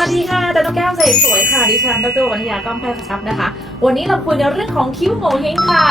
วัสดีค่ะอาจารย์นกแก้วใสสวยค่ะ ดิฉัน ดรวัฒยาก้องแพทย์ทรัพย์นะคะ วันนี้เราคุยในเรื่องของคิ้วโงเฮงค่ะ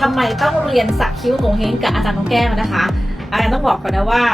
ทำไมต้องเรียนสักคิ้วโงเฮงกับอาจารย์นกแก้วนะคะ อาจารย์ต้องบอกก่อนนะว่า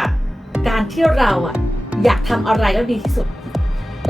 การที่เราอะอยากทำอะไรแล้วดีที่สุด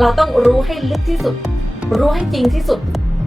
เราต้องรู้ให้ลึกที่สุด รู้ให้จริงที่สุด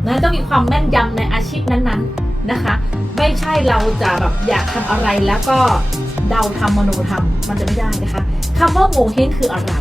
นะต้องมีความแม่นยำในอาชีพนั้นๆนะคะ ไม่ใช่เราจะแบบอยากทำอะไรแล้วก็เดาทำมโนทำมันจะไม่ได้นะคะคำว่าโงเฮงคืออะไร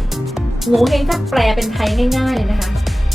โงเฮงถ้าแปลเป็นไทยง่ายๆเลยนะคะ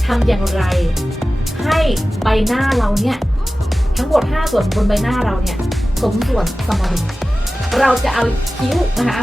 ทำอย่างไร ให้ใบหน้าเราเนี่ย ทั้งหมด 5 ส่วนบนใบหน้าเราเนี่ย สมส่วนสมดุลเราจะเอาคิ้วนะคะ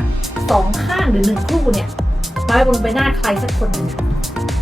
สองข้างหรือหนึ่งคู่เนี่ยมาไว้บนใบหน้าใครสักคนหนึ่ง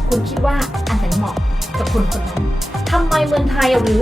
คุณคิดว่าอันไหนเหมาะกับคนคนนั้นทำไมเมืองไทยหรือ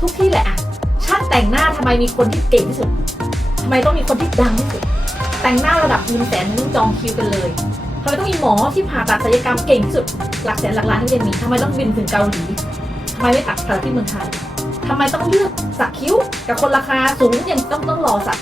ทุกที่แหละอะช่างแต่งหน้าทำไมมีคนที่เก่งที่สุดทำไมต้องมีคนที่ดังที่สุด แต่งหน้าระดับเงินแสนต้องจองคิวกันเลย ทำไมต้องมีหมอที่ผ่าตัดศัลยกรรมเก่งที่สุดหลักแสนหลักล้านที่เรียนมีทำไมต้องบินถึงเกาหลีทำไมไม่ตัดผ่าที่เมืองไทยทำไมต้องเลือกสักคิ้วกับคนราคาสูงยังต้องต้องรอสัก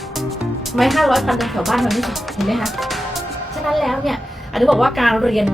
ไม่ห้าร้อยพันแถวบ้านมันไม่สักเห็นไหมคะฉะนั้นแล้วเนี่ยอันนี้บอกว่าการเรียน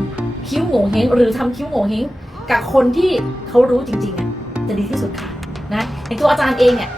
คิ้วโง่เฮงหรือทำคิ้วโง่เฮงกับคนที่เขารู้จริงๆอะจะดีที่สุดค่ะนะในตัวอาจารย์เองเนี่ย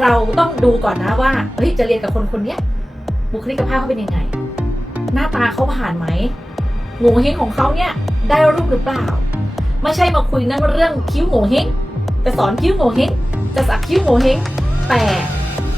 เราต้องดูก่อนนะว่าเฮ้ยจะเรียนกับคนคนเนี้ยบุคลิกภาพเขาเป็นยังไง หน้าตาเขาผ่านไหมโงเฮงของเขาเนี่ยได้รูปหรือเปล่า ไม่ใช่มาคุยนั่งเรื่องคิ้วโงเฮงจะสอนคิ้วโงเฮงจะสักคิ้วโงเฮงแต่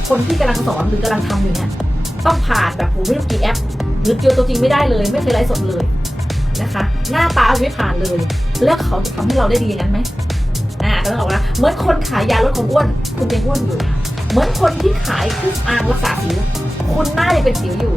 คนที่กำลังสอนหรือกำลังทำอยู่เนี่ยต้องผ่านแบบโหไม่รู้กี่แอป หรือเจอตัวจริงไม่ได้เลย ไม่เคยไลฟ์สดเลยนะคะ หน้าตาไม่ผ่านเลย แล้วเขาจะทำให้เราได้ดีอย่างนั้นไหมอ่าก็ต้องบอกว่าเหมือนคนขายยาลดความอ้วน คุณยังอ้วนอยู่ เหมือนคนที่ขายเครื่องอางรักษาสิว คุณหน้ายังเป็นสิวอยู่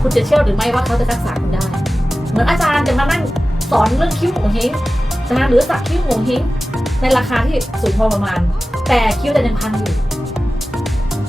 คุณจะเชื่อหรือไม่ว่าเขาจะรักษาคุณได้ เหมือนอาจารย์จะมานั่งสอนเรื่องคิ้วโงเฮงนะหรือสักคิ้วโงเฮงในราคาที่สูงพอประมาณ แต่คิ้วแต่ยังพังอยู่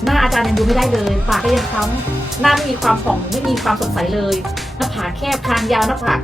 หน้าอาจารย์ยังดูไม่ได้เลย ปากก็ยังค้ำหน้าไม่มีความผ่องไม่มีความสดใสเลยหน้าผากแคบคางยาวหน้าผาก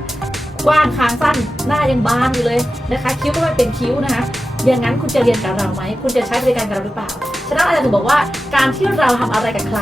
กว้างคางสั้นหน้ายังบานอยู่เลยนะคะ คิ้วก็ไม่เป็นคิ้วนะคะ อย่างนั้นคุณจะเรียนกับเราไหม คุณจะใช้บริการกับเราหรือเปล่า ฉะนั้นอาจารย์ถึงบอกว่าการที่เราทำอะไรกับใคร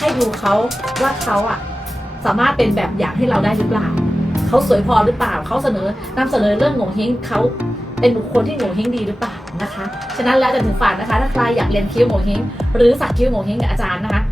ให้ดูเขาว่าเขาอะสามารถเป็นแบบอย่างให้เราได้หรือเปล่า เขาสวยพอหรือเปล่า เขาเสนอนำเสนอเรื่องโง่เฮงเขาเป็นบุคคลที่โง่เฮงดีหรือเปล่านะคะ ฉะนั้นแล้วอาจะถึงฝากนะคะ ถ้าใครอยากเรียนคิ้วโง่เฮงหรือสักคิ้วโง่เฮงกับอาจารย์นะคะ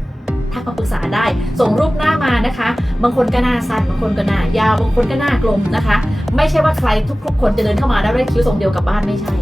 ทักมาปรึกษาได้ ส่งรูปหน้ามานะคะ บางคนก็หน้าสั้น บางคนก็หน้ายาว บางคนก็หน้ากลมนะคะ ไม่ใช่ว่าใครทุกๆคนจะเดินเข้ามาได้ด้คิ้วทรงเดียวกับบ้านไม่ใช่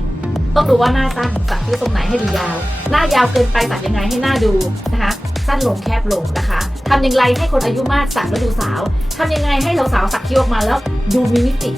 ต้องดูว่าหน้าสั้นสักคิ้วทรงไหนให้ดูยาว หน้ายาวเกินไปสักยังไงให้หน้าดูนะคะ สั้นลงแคบลงนะคะทำอย่างไรให้คนอายุมากสักแล้วดูสาวทำยังไงให้สาวๆสักคิ้วออกมาแล้วดูมีมิติ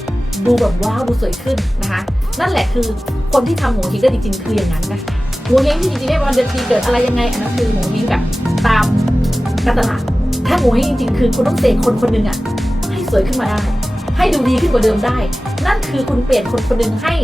ดูแบบว้าวดูสวยขึ้นนะคะ นั่นแหละคือคนที่ทำโหงเฮงได้จริงๆคืออย่างนั้นนะโหงเฮงที่จริงๆได้วันเดือนปีเกิดอะไรยังไงอันนั้นคือโหงเฮงแบบตามการตลาดถ้าโหงเฮงจริงๆคือคุณต้องเสกคนคนหนึ่งอะให้สวยขึ้นมาได้ให้ดูดีขึ้นกว่าเดิมได้ นั่นคือคุณเปลี่ยนคนคนหนึ่งให้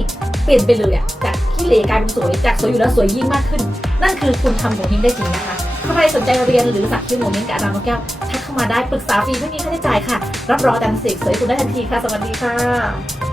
เปลี่ยนไปเลยอะจาก ขี้เหร่กลายเป็นสวย จากสวยอยู่แล้วสวยยิ่งมากขึ้น นั่นคือคุณทำโหงเฮงได้จริงนะคะใครสนใจเรียนหรือสักคิ้วโหงเฮงกับอาจารย์นกแก้วทักเข้ามาได้ปรึกษาฟรีไม่มีค่าใช้จ่ายค่ะ รับรองอาจารย์เสกสวยคุณได้ทันทีค่ะ สวัสดีค่ะ